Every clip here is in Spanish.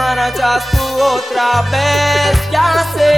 marchas tú otra vez, ya se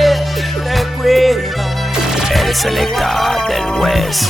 recuerda. El selecta del West.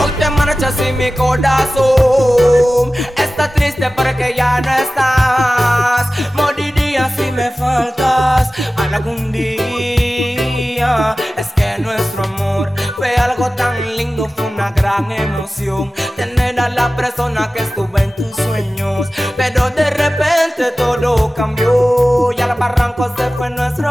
Hoy te marchas y mi corazón está triste porque ya no estás. Moriría si me faltas algún día. Es que nuestro amor fue algo tan lindo, fue una gran emoción. Tener a la persona que estuvo en tus sueños. Pero de repente todo cambió y al barranco se fue nuestro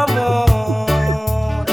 amor.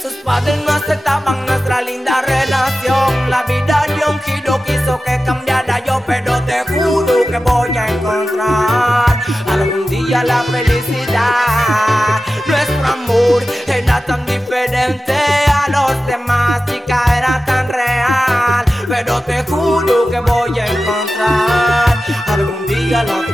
Sus padres no aceptaban nuestra linda relación. La vida de un giro quiso que cambiara yo, pero te juro que voy a encontrar algún día la felicidad. Nuestro amor era tan diferente a los demás, chica, era tan real. Pero te juro que voy a encontrar algún día la felicidad.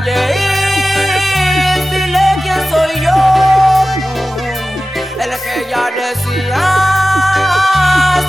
Dile quién soy yo. El que ya decía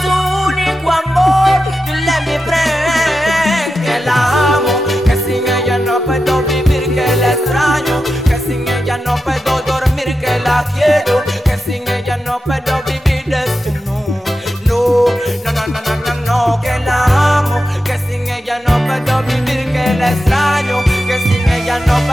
su único amor. Dile mi friend que la amo, que sin ella no puedo vivir, que la extraño, que sin ella no puedo dormir, que la quiero, que sin ella no puedo vivir.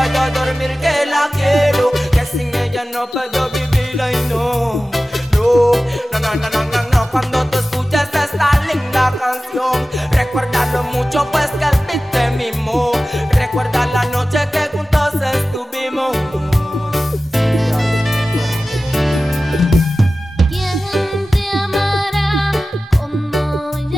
puedo dormir, que la quiero, que sin ella no puedo vivir, ay no, no, no, no, no, no, no, no. cuando tú escuchas esta linda canción, recuérdalo mucho pues que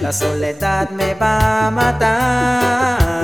la soledad me va a matar.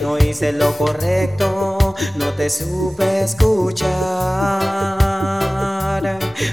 No hice lo correcto, no te supe escuchar.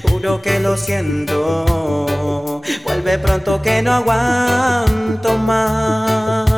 Juro que lo siento, vuelve pronto que no aguanto más.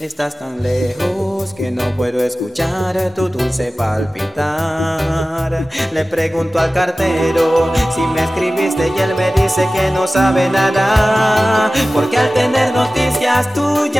Estás tan lejos que no puedo escuchar tu dulce palpitar. Le pregunto al cartero si me escribiste y él me dice que no sabe nada. Porque al tener noticias tuyas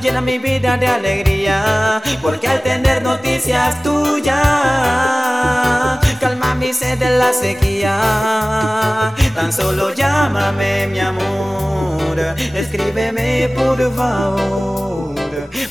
llena mi vida de alegría. Porque al tener noticias tuyas calma mi sed de la sequía. Tan solo llámame mi amor, escríbeme por favor,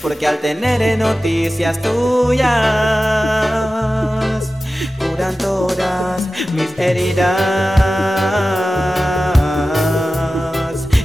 porque al tener noticias tuyas curan todas mis heridas,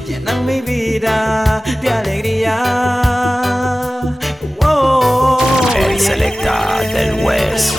llenan mi vida de alegría. Oh, El selecta del West.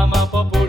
I'm a popular.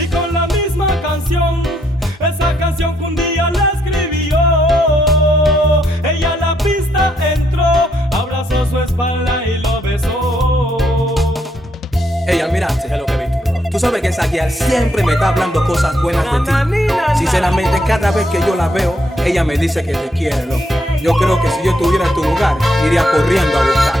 sabes que esa guía siempre me está hablando cosas buenas de ti. Sinceramente, cada vez que yo la veo, ella me dice que te quiere, loco. Yo creo que si yo estuviera en tu lugar, iría corriendo a buscar.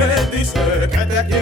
Benedis, Cadet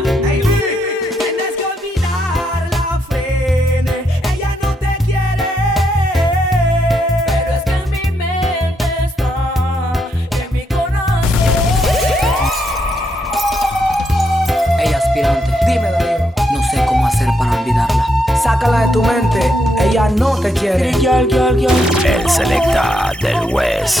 ella no te quiere. El selecta del West.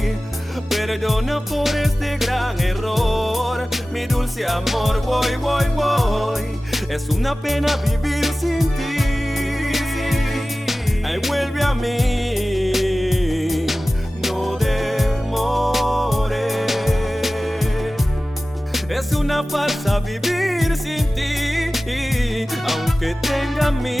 Es una farsa vivir sin ti, aunque tenga mil,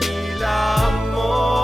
mil amores.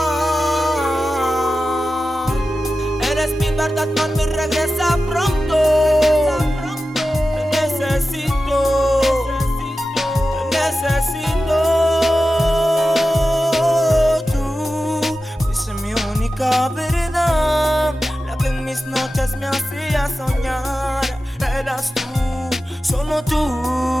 Solo tú.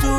Tú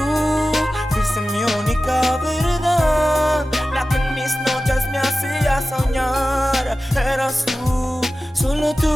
fuiste mi única verdad, la que en mis noches me hacía soñar. Eras tú, solo tú.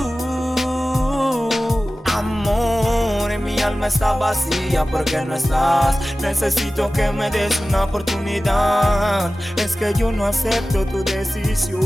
Amor, mi alma está vacía porque no estás. Necesito que me des una oportunidad. Es que yo no acepto tu decisión.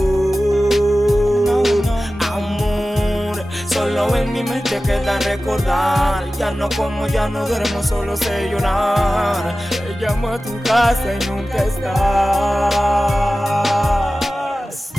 Amor, solo en mi mente queda recordar. Ya no como, ya no duermo, solo sé llorar. Llamo a tu casa y nunca estás.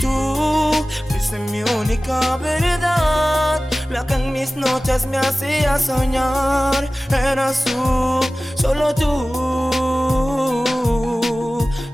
Tú fuiste mi única verdad. La que en mis noches me hacía soñar. Eras tú, solo tú.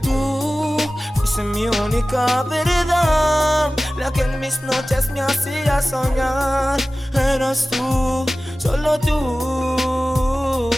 Tú fuiste mi única verdad. La que en mis noches me hacía soñar. Eras tú, solo tú.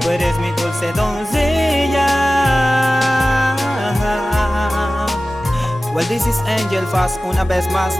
Tú eres mi dulce doncella. Well, this is Angel Fast una vez más.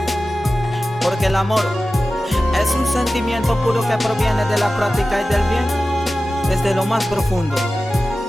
Porque el amor es un sentimiento puro que proviene de la práctica y del bien. Desde lo más profundo.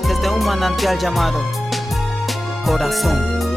Desde un manantial llamado corazón.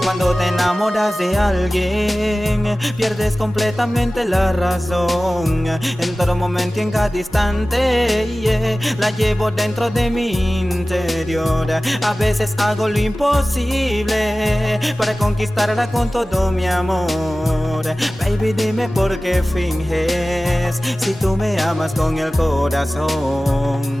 Cuando te enamoras de alguien, pierdes completamente la razón. En todo momento y en cada instante, la llevo dentro de mi interior. A veces hago lo imposible para conquistarla con todo mi amor. Baby, dime por qué finges si tú me amas con el corazón.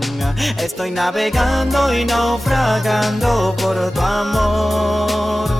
Estoy navegando y naufragando por tu amor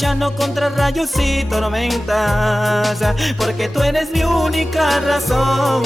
luchando contra rayos y tormentas, porque tú eres mi única razón.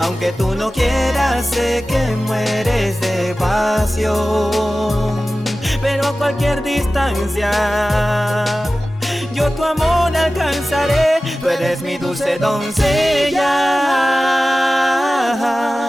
Aunque tú no quieras, sé que mueres de pasión, pero a cualquier distancia. Yo tu amor alcanzaré, tú eres mi dulce doncella,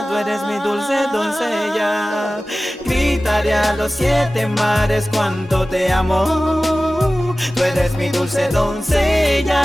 tú eres mi dulce doncella. Gritaré a los siete mares cuánto te amo. Tú eres mi dulce doncella.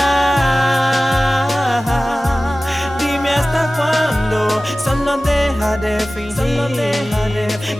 Dime hasta cuándo, solo deja de fingir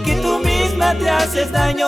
que tú misma te haces daño.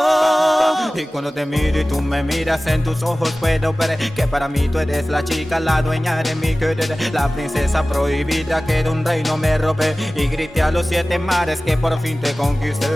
Y cuando te miro y tú me miras en tus ojos, puedo ver que para mí tú eres la chica, la dueña de mi querer, la princesa prohibida que de un reino me robé. Y grité a los siete mares que por fin te conquisté.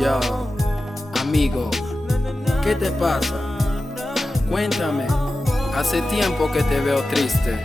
Yo, amigo, ¿qué te pasa? Cuéntame, hace tiempo que te veo triste.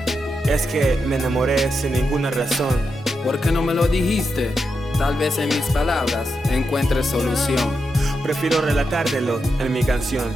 Es que me enamoré sin ninguna razón. ¿Por qué no me lo dijiste? Tal vez en mis palabras encuentres solución. Prefiero relatártelo en mi canción.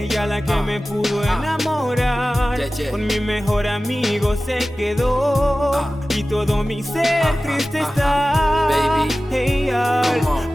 Ella la que Ah, me pudo ah. enamorar. Yeah, yeah. Con mi mejor amigo se quedó. Ah. Y todo mi ser Ajá, triste está. Baby, Hey,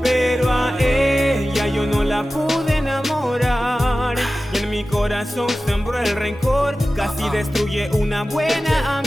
pero a ella yo no la pude enamorar. Y en mi corazón sembró el rencor, casi destruye una buena amistad.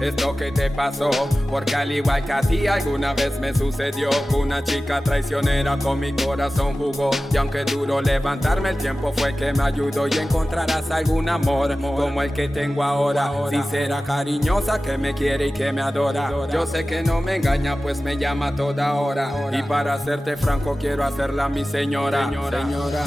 Esto que te pasó Porque al igual que a ti alguna vez me sucedió que Una chica traicionera con mi corazón jugó. Y aunque duro levantarme el tiempo fue que me ayudó Y encontrarás algún amor como el que tengo ahora. Sincera, cariñosa, que me quiere y que me adora. Yo sé que no me engaña pues me llama toda hora. Y para serte franco quiero hacerla mi señora. Señora.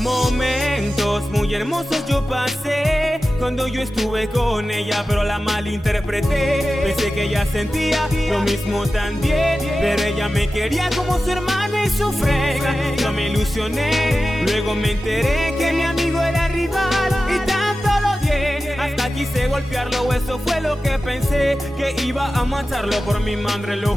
Momentos muy hermosos yo pasé cuando yo estuve con ella, pero la malinterpreté. Pensé que ella sentía lo mismo también, pero ella me quería como su hermana y su frega. Yo me ilusioné, luego me enteré que mi amigo era rival y tanto lo odié. Hasta quise golpearlo, eso fue lo que pensé, que iba a matarlo por mi madre, lo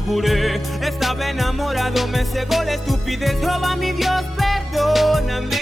juré. Estaba enamorado, me cegó la estupidez, roba mi Dios, perdóname.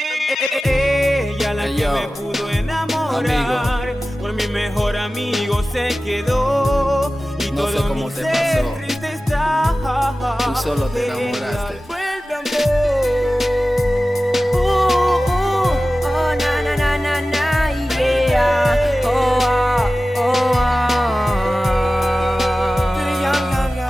Ella la que me pudo enamorar, por mi mejor amigo se quedó No sé cómo te pasó. Tú solo te enamoraste.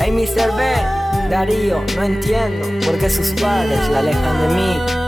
Hey, Mr. Ben, Darío, no entiendo por qué sus padres la alejan de mí.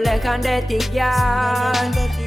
Alejan de ti ya,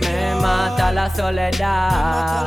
me mata la soledad.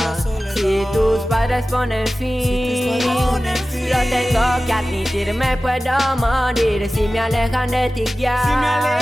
Si tus padres ponen fin, lo tengo que admitir, me puedo morir. Si me alejan de ti ya,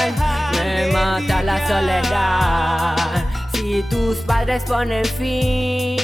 me mata la soledad. Si tus padres ponen fin,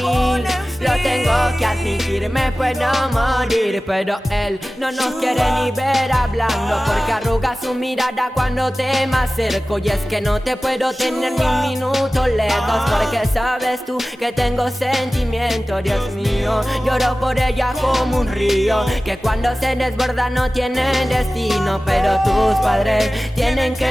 lo tengo que admitir, me puedo morir. Pero él no nos quiere ni ver hablando, porque arruga su mirada cuando te me acerco. Y es que no te puedo tener ni un minuto lejos, porque sabes tú que tengo sentimiento, Dios mío. Lloro por ella como un río, que cuando se desborda no tiene destino. Pero tus padres tienen que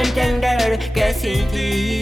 entender que sin ti.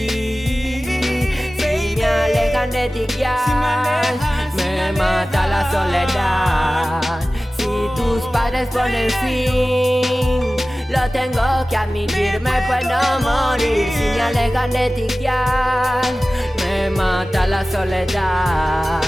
Si me alejan de ti ya, mata la soledad. Si tus padres ponen fin, lo tengo que admitir, me puedo morir. Si me alejan de me mata la soledad.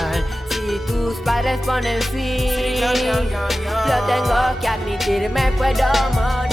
Si tus padres ponen fin, lo tengo que admitir, me puedo morir.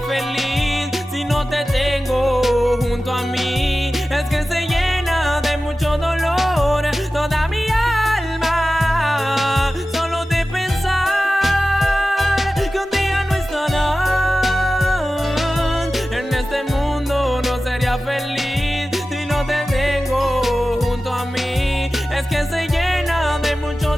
Feliz. Si no te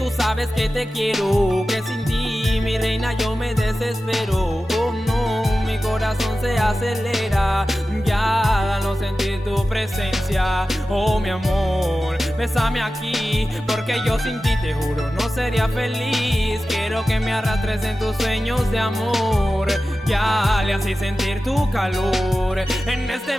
tú sabes que te quiero, que sin ti, mi reina, yo me desespero. Oh no, mi corazón se acelera. Ya no sentir tu presencia, oh mi amor, bésame aquí, porque yo sin ti te juro no sería feliz. Quiero que me arrastres en tus sueños de amor, ya le así sentir tu calor. En este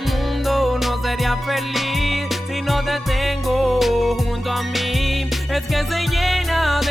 mundo no sería feliz si no te tengo junto a mí. Es que se llena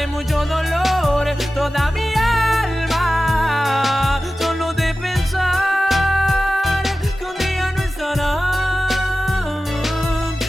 de mucho dolor toda mi alma, solo de pensar que un día no estarán.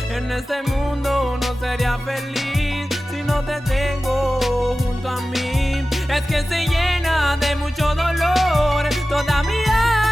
En este mundo no sería feliz si no te tengo junto a mí. Es que se llena de mucho dolor toda mi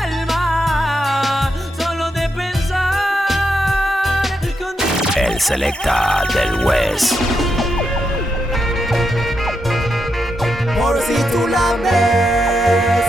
alma, solo de pensar que un día El Selecta del West. Si tú la ves,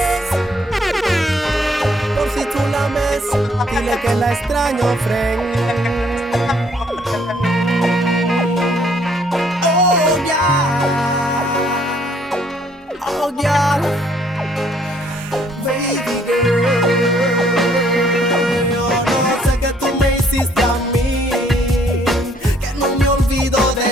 por si tú la ves, dile que la extraño, friend.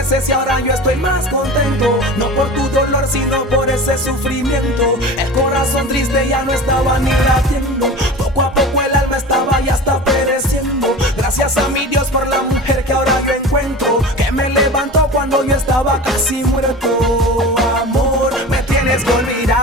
y ahora yo estoy más contento. No por tu dolor, sino por ese sufrimiento. El corazón triste ya no estaba ni latiendo. Poco a poco el alma estaba ya está pereciendo. Gracias a mi Dios por la mujer que ahora yo encuentro. Que me levantó cuando yo estaba casi muerto. Amor, me tienes que olvidar.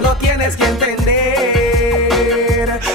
No tienes que entender.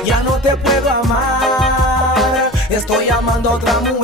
Ya no te puedo amar. Estoy amando a otra mujer.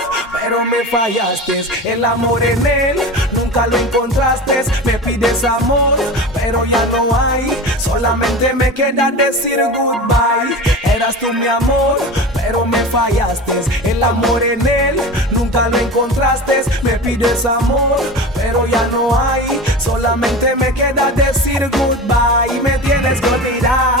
fallaste. El amor en él nunca lo encontraste. Me pides amor, pero ya no hay. Solamente me queda decir goodbye. Eras tú mi amor, pero me fallaste. El amor en él nunca lo encontraste. Me pides amor, pero ya no hay. Solamente me queda decir goodbye. Me tienes que olvidar,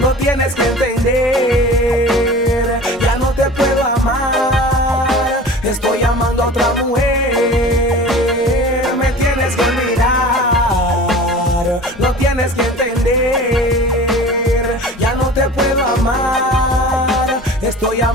no tienes que entender.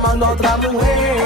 mano, otra mujer.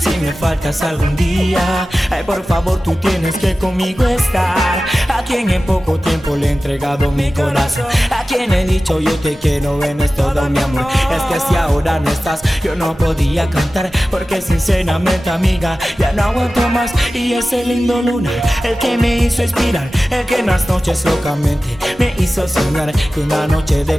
Si me faltas algún día Ay por favor tú tienes que conmigo estar. A quien en poco tiempo le he entregado mi corazón. A quien he dicho yo te quiero ven es todo mi amor Es que si ahora no estás yo no podía cantar Porque sinceramente amiga ya no aguanto más. Y ese lindo lunar el que me hizo inspirar El que en las noches locamente me hizo soñar Que una noche de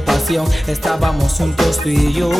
pasión estábamos juntos tú y yo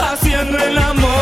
Haciendo el amor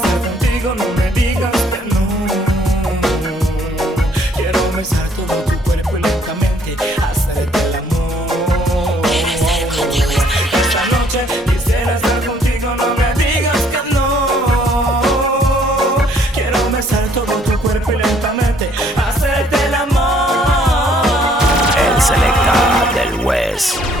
Vegas.